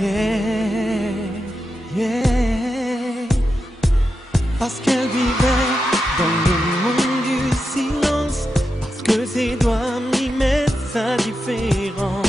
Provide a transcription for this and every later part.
yeah, yeah. Parce qu'elle vivait dans le monde du silence, parce que ses doigts m'y mettent sa différence.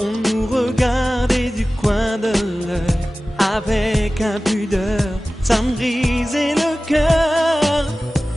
On nous regardait du coin de l'œil avec impudeur, ça me brisait le cœur.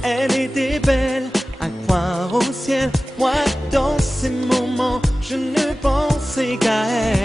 Elle était belle à croire au ciel, moi dans ces moments je ne pensais qu'à elle.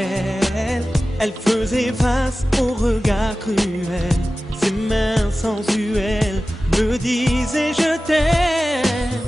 Elle faisait face au regard cruel. Ses mains sensuelles me disaient je t'aime.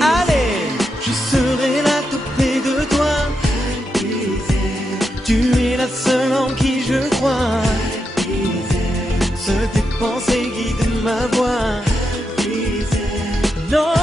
Allez, je serai là tout près de toi. Tu es la seule en qui je crois. Ce tes pensées guident ma voix. Non,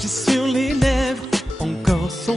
j'ai sur les lèvres encore son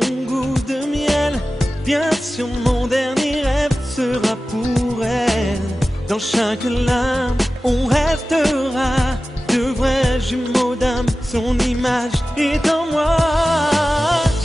Dans chaque larme, on restera de vrais jumeaux d'âme. Son image est en moi.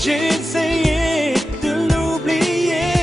J'ai essayé de l'oublier.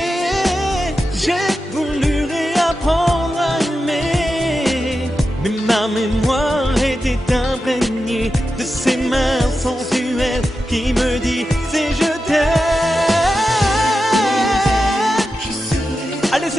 J'ai voulu réapprendre à aimer. Mais ma mémoire était imprégnée de ses mains sensuelles qui me disaient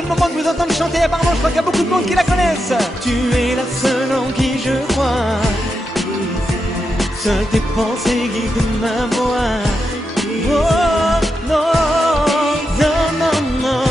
le moment de vous entendre chanter. Apparemment, je crois qu'il y a beaucoup de monde qui la connaissent. Tu es la seule en qui je crois. Seules tes pensées guident ma voix. Oh non, non, non, non.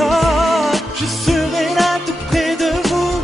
Oh, je serai là tout près de vous.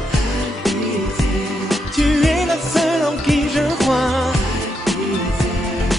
Tu es la seule en qui je crois.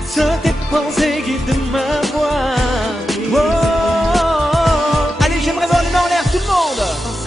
Seules tes pensées guident ma voix.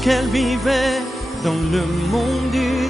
Qu'elle vivait dans le monde du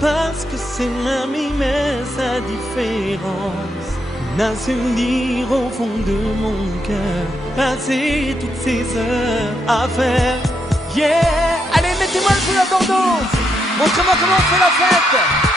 parce que c'est mamie mais sa différence n'a su lire au fond de mon cœur passer toutes ces heures à faire yeah Allez, mettez-moi le feu à Bordeaux. Montrez-moi comment on la fête.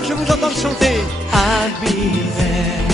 Que je vous entends chanter. I'll be there.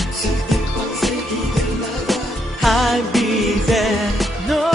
I'll be there. No,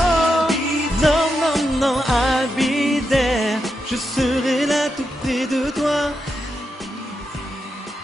no, no, no, I'll be there. Je serai là tout près de toi.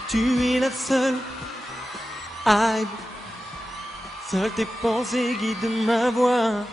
Tu es la seule. I. Seule tes pensées guident ma voix.